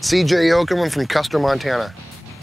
CJ Yochum, I'm from Custer, Montana.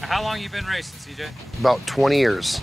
How long you been racing, CJ? About 20 years.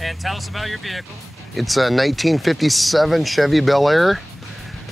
And tell us about your vehicle. It's a 1957 Chevy Bel Air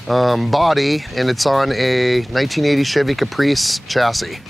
um, body, and it's on a 1980 Chevy Caprice chassis.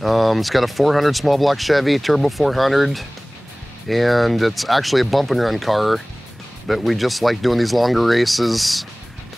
Um, it's got a 400 small block Chevy, turbo 400, and it's actually a bump and run car, but we just like doing these longer races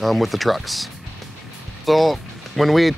um, with the trucks. So when we,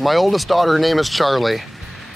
my oldest daughter, her name is Charlie,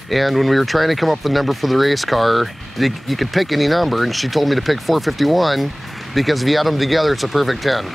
and when we were trying to come up with the number for the race car, you, you could pick any number, and she told me to pick 451 because if you add them together, it's a perfect 10.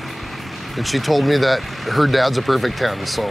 And she told me that her dad's a perfect 10, so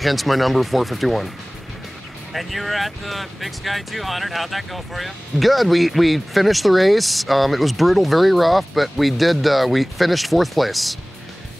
hence my number 451. And you were at the Big Sky 200. How'd that go for you? Good. We we finished the race. Um, it was brutal, very rough, but we did. Uh, we finished fourth place.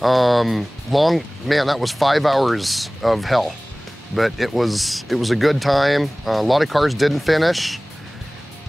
Um, long man, that was five hours of hell, but it was it was a good time. Uh, a lot of cars didn't finish.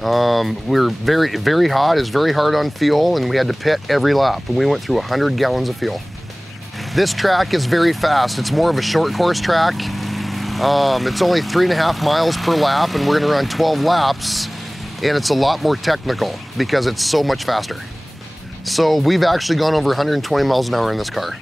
Um, we were very very hot. It was very hard on fuel, and we had to pit every lap. And we went through 100 gallons of fuel. This track is very fast. It's more of a short course track. Um, it's only three and a half miles per lap, and we're gonna run 12 laps, and it's a lot more technical because it's so much faster. So we've actually gone over 120 miles an hour in this car,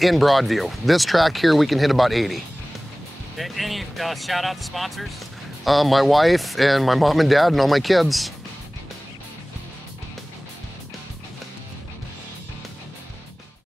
in Broadview. This track here, we can hit about 80. Any uh, shout out to sponsors? Uh, my wife and my mom and dad and all my kids.